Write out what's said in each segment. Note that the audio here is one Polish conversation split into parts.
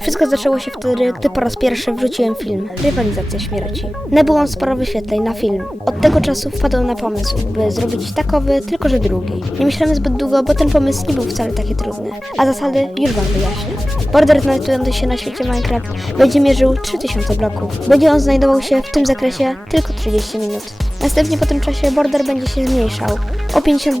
Wszystko zaczęło się wtedy, gdy po raz pierwszy wrzuciłem film Rywalizacja śmierci. Nabył on sporo wyświetleń na film. Od tego czasu wpadłem na pomysł, by zrobić takowy, tylko że drugi. Nie myślałem zbyt długo, bo ten pomysł nie był wcale taki trudny. A zasady już wam wyjaśnię. Border znajdujący się na świecie Minecraft będzie mierzył 3000 bloków. Będzie on znajdował się w tym zakresie tylko 30 minut. Następnie po tym czasie border będzie się zmniejszał o 50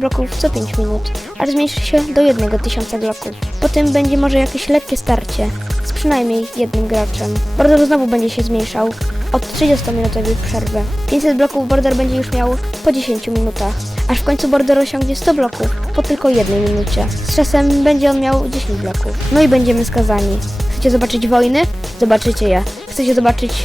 bloków co 5 minut, aż zmniejszy się do 1000 bloków. Potem będzie może jakieś lekkie starcie z przynajmniej jednym graczem. Border znowu będzie się zmniejszał od 30-minutowej przerwy. 500 bloków border będzie już miał po 10 minutach, aż w końcu border osiągnie 100 bloków po tylko jednej minucie. Z czasem będzie on miał 10 bloków. No i będziemy skazani. Chcecie zobaczyć wojny? Zobaczycie je. Chcecie zobaczyć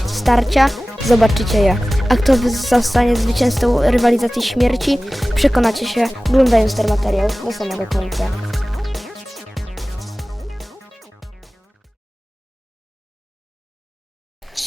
starcia? Zobaczycie je. A kto zostanie zwycięzcą rywalizacji śmierci? Przekonacie się oglądając ten materiał do samego końca.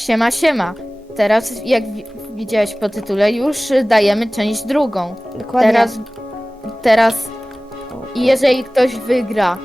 Siema, siema. Teraz, jak wi- widziałeś po tytule, już dajemy część drugą. Dokładnie. Teraz, teraz, i jeżeli ktoś wygra,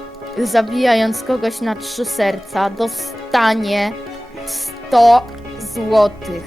zabijając kogoś na trzy serca, dostanie 100 złotych.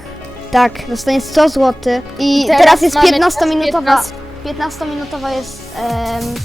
Tak, dostanie 100 zł. I teraz teraz, jest mamy 15-minutowa. 15 15-minutowa jest. em,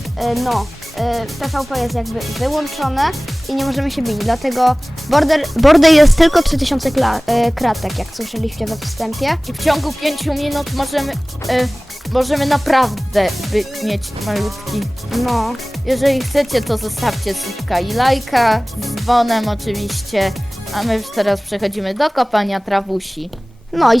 e, no. e, PvP jest jakby wyłączone i nie możemy się bić. Dlatego border, border jest tylko 3000 kla, e, kratek, jak słyszeliście we wstępie. I w ciągu 5 minut możemy, e, możemy naprawdę by, mieć malutki. No. Jeżeli chcecie, to zostawcie subka i lajka z dzwonem oczywiście. A my już teraz przechodzimy do kopania trawusi. No i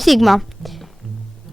Sigma.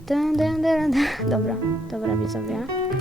Dun, dun, dun, dun. Dobra, dobra widzowie.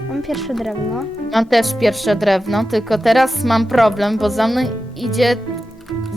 Mam pierwsze drewno. Mam też pierwsze drewno, tylko teraz mam problem, bo za mną idzie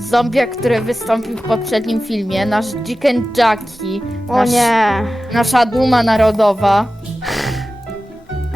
zombie, który wystąpił w poprzednim filmie, nasz Chicken Jackie, O nasz, nie. nasza duma narodowa.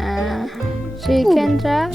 E, chicken jack.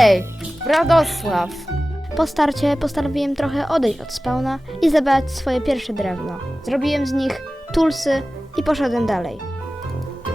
Ej, Radosław! Po starcie postanowiłem trochę odejść od spawna i zebrać swoje pierwsze drewno. Zrobiłem z nich tulsy i poszedłem dalej.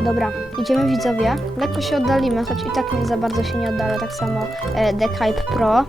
Dobra, idziemy widzowie. Lekko się oddalimy, choć i tak nie za bardzo się nie oddalę, tak samo e, The Hype Pro.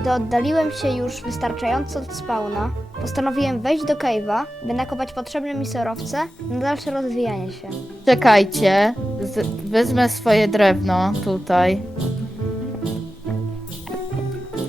Gdy oddaliłem się już wystarczająco od spawna, postanowiłem wejść do cave'a, by nakopać potrzebne mi surowce na dalsze rozwijanie się. Czekajcie, z, wezmę swoje drewno tutaj.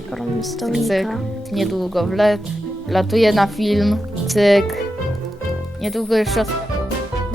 From Cyk, stolika. niedługo wle, latuję na film, cyk. Niedługo już roz...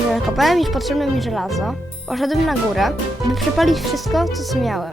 Gdy nakopałem już potrzebne mi żelazo, poszedłem na górę, by przepalić wszystko, co miałem.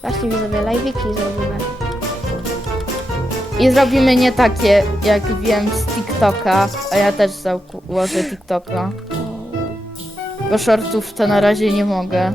Właśnie widzowie, live'iki zrobimy. I zrobimy nie takie, jak wiem z TikToka, a ja też założę TikToka. Bo shortów to na razie nie mogę.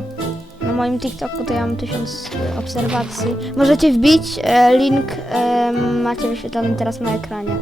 Na moim TikToku to ja mam tysiąc obserwacji. Możecie wbić, e, link e, macie wyświetlony teraz na ekranie.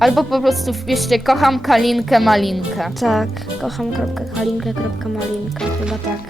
Albo po prostu wpiszcie kocham Kalinkę Malinkę. Tak, kocham.kalinkę.malinka, chyba tak.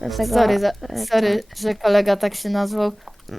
Dlatego, Sorry, za, e, sorry, że kolega tak się nazwał.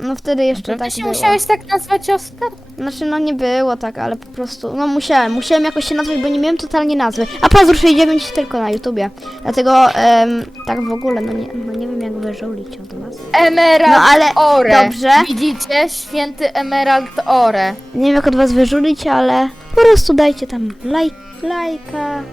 No wtedy jeszcze Naprawdę tak się było. musiałeś tak nazwać, Oskar? Znaczy, no nie było tak, ale po prostu, no musiałem, musiałem jakoś się nazwać, bo nie miałem totalnie nazwy. A Pazur 69 tylko na YouTubie. Dlatego, em, tak w ogóle, no nie, no nie wiem jak wyżulić od was. Emerald No ale Ore. dobrze. Widzicie? Święty Emerald Ore. Nie wiem jak od was wyżulić, ale po prostu dajcie tam laj, lajka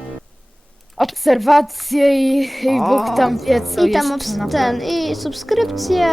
Obserwacje i, i Bóg tam wie co i tam jeszcze obs- na ten, i subskrypcję,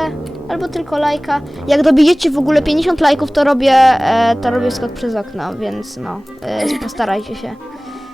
albo tylko lajka. Jak dobijecie w ogóle 50 lajków, to robię, e, to robię skok przez okno, więc no, e, postarajcie się.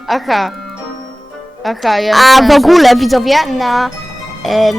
Aha. Aha, ja A myślałem, w że- ogóle widzowie na. em,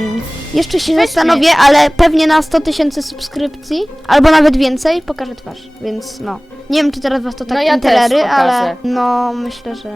jeszcze się Weź zastanowię, ale pewnie na 100 tysięcy subskrypcji, albo nawet więcej, pokażę twarz. Więc no. Nie wiem, czy teraz was to tak No ja też interesuje, pokażę. ale no myślę, że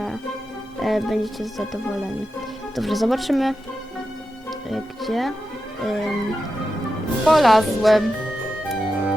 e, będziecie zadowoleni. Dobrze, zobaczymy. E, gdzie? Em, Polazłem.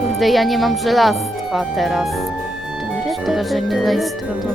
Kurde, ja nie mam żelastwa teraz. Szkoda, że nie zainstalował.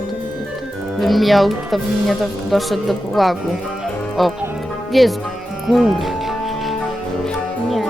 Bym miał, to bym nie do, doszedł do gułagu. O, jest gór. Nie,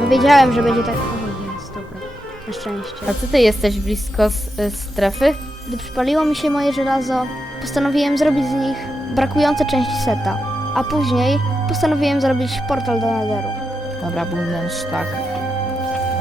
no wiedziałem, że będzie tak. O, jest, dobra. Na szczęście. A co ty jesteś blisko s- y, strefy? Gdy przypaliło mi się moje żelazo, postanowiłem zrobić z nich brakujące części seta, a później postanowiłem zrobić portal do Netheru. Dobra, Bundenstag.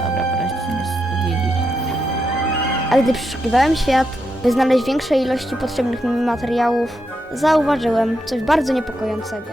Dobra, wreszcie mnie zgubiliAle gdy przeszukiwałem świat, by znaleźć większej ilości potrzebnych mi materiałów, zauważyłem coś bardzo niepokojącego.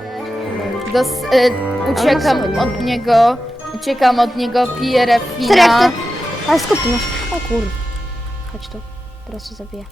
Dos, y, uciekam od niego, uciekam od niego, piję jak refina. Ale skąd ty masz? O kur... Chodź tu. Teraz się zabiję.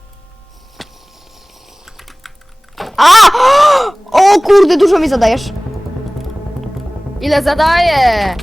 A! O kurde, dużo mi zadajesz. Ile zadaję?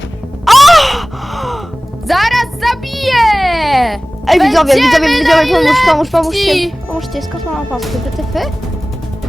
Zaraz zabiję! Ej, widzowie, Będziemy widzowie, widzowie, pomóż, pomóż, pomóżcie. najlepsi! Pomóżcie, skąd mam pasy? Wytyfy?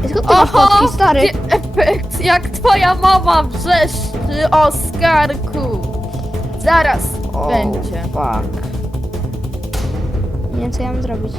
Ej, Skąd ty masz kotki, stary? Efekt, jak twoja mama wrzeszczy, Oskarku! Zaraz O, będzie. Fuck. Nie wiem, co ja mam zrobić.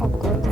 O kurde.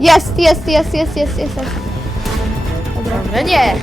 Jest, jest, jest, jest, jest, jest. jest. Dobra. Nie!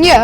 Nie.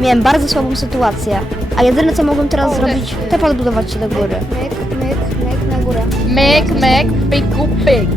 Miałem bardzo słabą sytuację, a jedyne co mogłem teraz O, zrobić, też. to podbudować się do góry. Myk, myk, myk na górę. Myk, myk, pyku, pyk.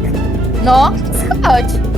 No, schodź.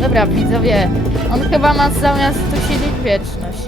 Dobra, widzowie, on chyba ma zamiast tu siedzieć wieczność.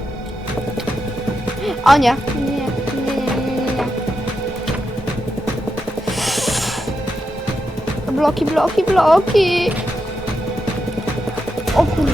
O nie. Nie, nie, nie, nie, nie, nie. Bloki, bloki, bloki. O kur...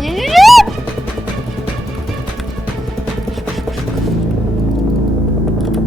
Nie, nie, nie!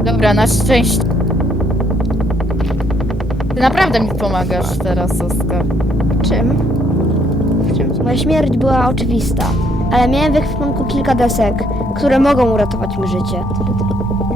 Dobra, na szczęście. Ty naprawdę mi pomagasz teraz, Oskar. Czym? W czym? Moja śmierć była oczywista, ale miałem w ekwipunku kilka desek, które mogą uratować mi życie.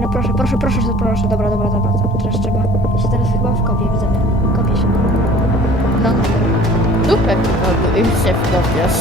No proszę, proszę, proszę, proszę, dobra, dobra, dobra, dobra. teraz trzeba. Ja się teraz chyba wkopię, widzę. Kopię się. No. Dupę chyba już się wkopiasz.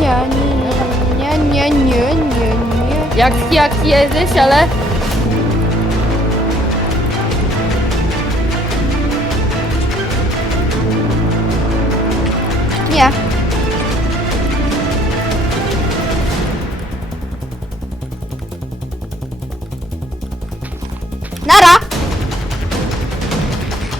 Nie, nie, nie, nie, nie, nie, nie. Jak, jak jedziesz, ale...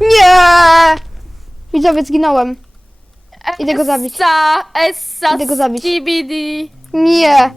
Nie. Widzowie, zginąłem. Idę go zabić. Essa, essa, Idę go zabić. skibidi. Nie!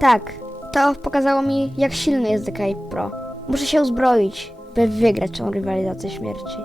Tak, to pokazało mi, jak silny jest DK Pro. Muszę się uzbroić, by wygrać tą rywalizację śmierci.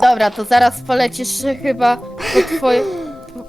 Dobra, to zaraz polecisz chyba po twoje...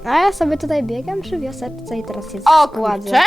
A ja sobie tutaj biegam przy wioseczce i teraz jest O kurczę.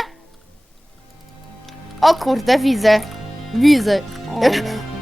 O kurde, widzę. Widzę.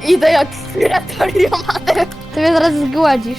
Idę jak kuratorium, ale... Ty mnie zaraz zgładzisz.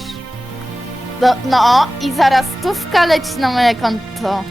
No, no i zaraz stówka leci na moje konto.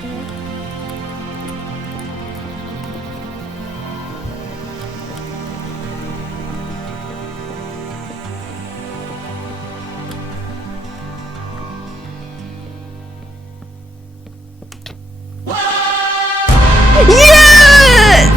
Nie!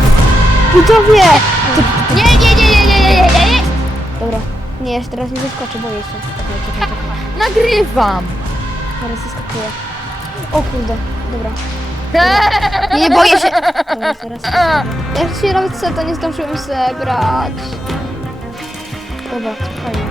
Widzowie! Nie, jeszcze teraz nie zaskoczę, boję się. Czekaj, czekaj, czekaj. Nagrywam. Teraz zaskakuję. O kurde, dobra. Nie, nie boję się! Dobra, teraz. Ja się nawet seta nie zdążyłem zebrać. Dobra, fajnie.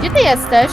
Gdzie ty jesteś?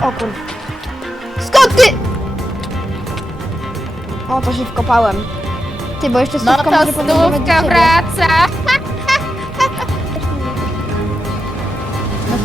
O kurde. Skąd ty? O, to się wkopałem. Ty, bo jeszcze No stówka to może być do stówka ciebie. wraca.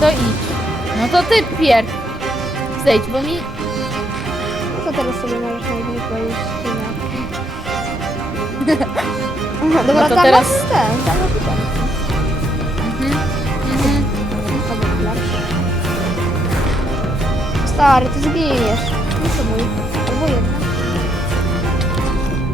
To idź. No to ty pier... Zejdź, bo mi... No to teraz sobie możesz najmniej powiedzieć Aha, Dobra, No to tam teraz- masz ten, tam masz ten. Mhm. Mhm. Stary, ty zginiesz. Nie próbuj. Albo jedna.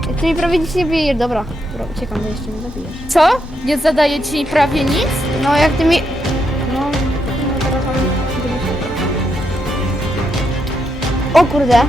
Jak ty mi prawie nic nie bijesz, dobra. Dobra, uciekam, bo jeszcze nie zabijesz. Co? Nie zadaje ci prawie nic? No, jak ty mi... O kurde.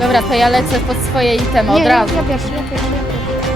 Dobra, to ja lecę po swoje itemy od razu. ja pierwszy, ja pierwszy, ja pierwszy.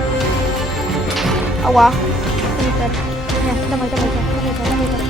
Ała. Enter. Nie, dawaj, dawaj, dawaj, dawaj, dawaj, dawaj.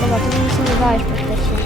Dobra, to mi nic nie dajesz praktycznie.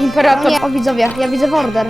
Imperator. Nie, o widzowie, ja widzę border.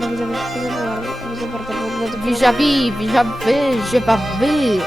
Dobra, widzę widzę ogóle to Vis-a-vis, vis-a-vis, vis-a-vis,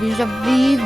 vis-a-vis,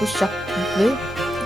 vis-a-vis.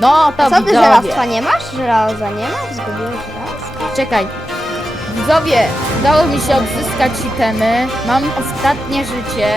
No, to Co ty widzowie. żelastwa nie masz? Żelaza nie masz? Zgubiłeś żelazko? Czekaj. Widzowie, udało mi się odzyskać itemy. Mam ostatnie życie,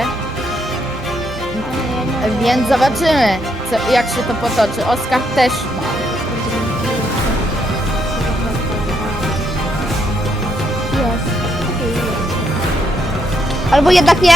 więc zobaczymy, co, jak się to potoczy. Oskar też ma. Jest. Albo jednak nie?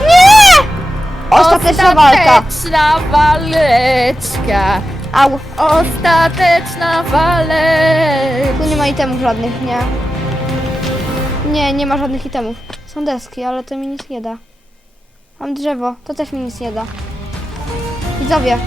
Nie! Ostateczna walka. Ostateczna waleczka. Au. Ostateczna waleczka. Tu nie ma itemów żadnych, nie. Nie, nie ma żadnych itemów. Są deski, ale to mi nic nie da. Mam drzewo, to też mi nic nie da. Widzowie,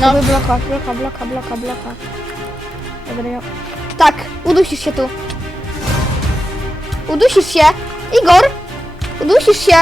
No, bloka, bloka, bloka, bloka, bloka. Dobra, ja... Tak, udusisz się tu. Udusisz się! Igor! Udusisz się!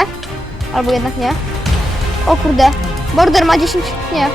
Albo jednak nie. O kurde. Border ma 10... Nie.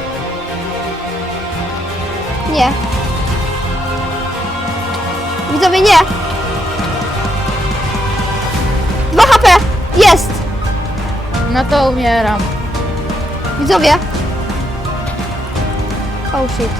Nie. Widzowie, nie! 2 HP! Jest! no to umieram. Widzowie! Oh shit.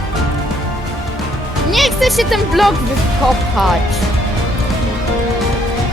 Nie chcę się ten blok wykopać.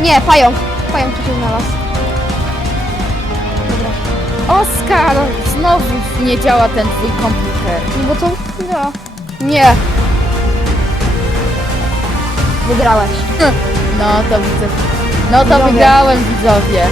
Nie, pająk. Pająk tu się znalazł. Dobra. Oskar, znowu nie działa ten twój komputer. No bo to... No. Nie. Wygrałeś. No to widzę. No to Widzowie. wygrałem widzowie.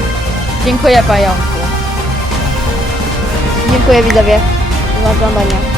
Dziękuję pająku. Dziękuję widzowie za oglądanie.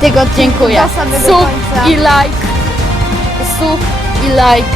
Tego Dziękuję. Do samego Sub końca. i like. Sub i like.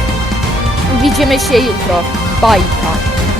Widzimy się jutro. Bajka.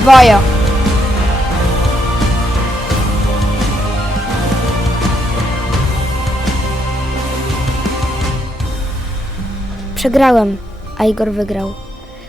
Baja. Przegrałem, a Igor wygrał.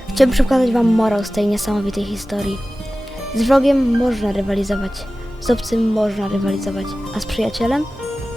Chciałbym przekazać wam morał z tej niesamowitej historii. Z wrogiem można rywalizować, z obcym można rywalizować, a z przyjacielem?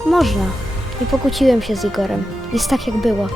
Można. Nie pokłóciłem się z Igorem. Jest tak jak było.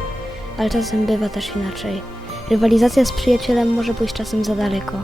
Ale czasem bywa też inaczej. Rywalizacja z przyjacielem może pójść czasem za daleko.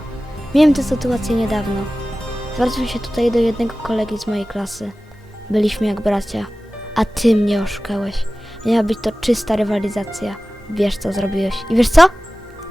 Miałem tę sytuację niedawno. Zwracam się tutaj do jednego kolegi z mojej klasy. Byliśmy jak bracia, a ty mnie oszukałeś. Miała być to czysta rywalizacja. Wiesz co zrobiłeś. I wiesz co?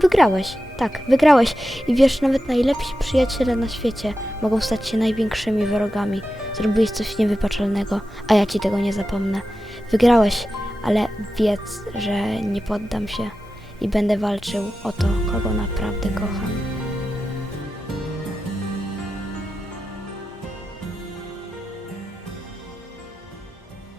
Wygrałeś. Tak, wygrałeś. I wiesz, nawet najlepsi przyjaciele na świecie mogą stać się największymi wrogami. Zrobiłeś coś niewypaczalnego, a ja ci tego nie zapomnę. Wygrałeś, ale wiedz, że nie poddam się i będę walczył o to, kogo naprawdę kocham.